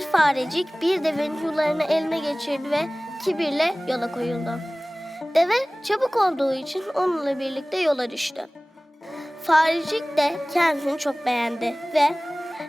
farecik bir devenin yularını eline geçirdi ve kibirle yola koyuldu. Deve çabuk olduğu için onunla birlikte yola düştü. Farecik de kendisini çok beğendi ve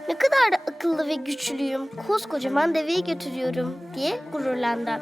ne kadar da akıllı ve güçlüyüm, koskocaman deveyi götürüyorum diye gururlandı.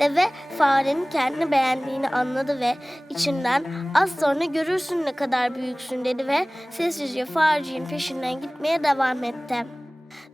Deve farenin kendini beğendiğini anladı ve içinden az sonra görürsün ne kadar büyüksün dedi ve sessizce fareciğin peşinden gitmeye devam etti.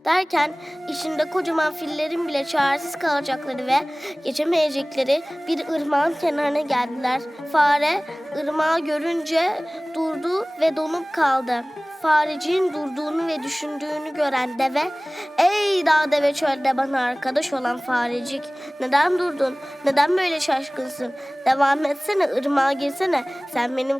Derken içinde kocaman fillerin bile çaresiz kalacakları ve geçemeyecekleri bir ırmağın kenarına geldiler. Fare ırmağı görünce durdu ve donup kaldı. Fareciğin durduğunu ve düşündüğünü gören deve, ''Ey dağ deve çölde bana arkadaş olan farecik, neden durdun, neden böyle şaşkınsın, devam etsene, ırmağa girsene, sen benim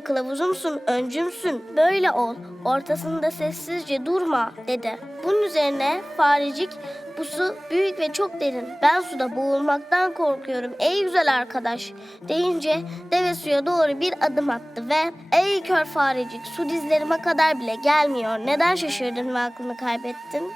kılavuzumsun, öncümsün, böyle ol, ortasında sessizce durma.'' dedi. Bunun üzerine farecik, ''Bu su büyük ve çok derin, ben suda boğulmaktan korkuyorum ey güzel arkadaş.'' deyince deve suya doğru bir adım attı ve ''Ey kör farecik, su dizlerime kadar bile gelmiyor, neden şaşırdın ve aklını kaybettin?''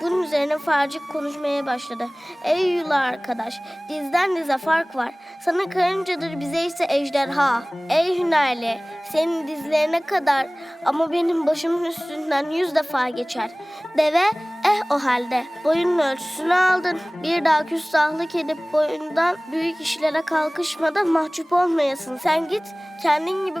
Bunun üzerine farecik konuşmaya başladı. Ey yula arkadaş, dizden dize fark var. Sana karıncadır, bize ise ejderha. Ey hünerli, senin dizlerine kadar ama benim başımın üstünden yüz defa geçer. Deve, eh o halde, boyunun ölçüsünü aldın. Bir daha küstahlık edip boyundan büyük işlere kalkışmada mahcup olmayasın. Sen git, kendin gibi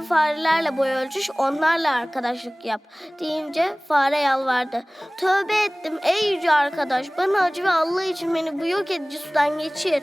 farelerle boy ölçüş, onlarla arkadaşlık yap. Deyince fare yalvardı. Tövbe ettim ey yüce arkadaş, bana acı ve Allah için beni bu yok edici sudan geçir.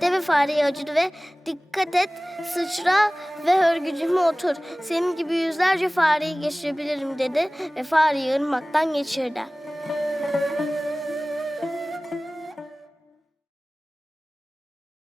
Deve fareye acıdı ve dikkat et sıçra ve hörgücüme otur. Senin gibi yüzlerce fareyi geçirebilirim dedi ve fareyi ırmaktan geçirdi.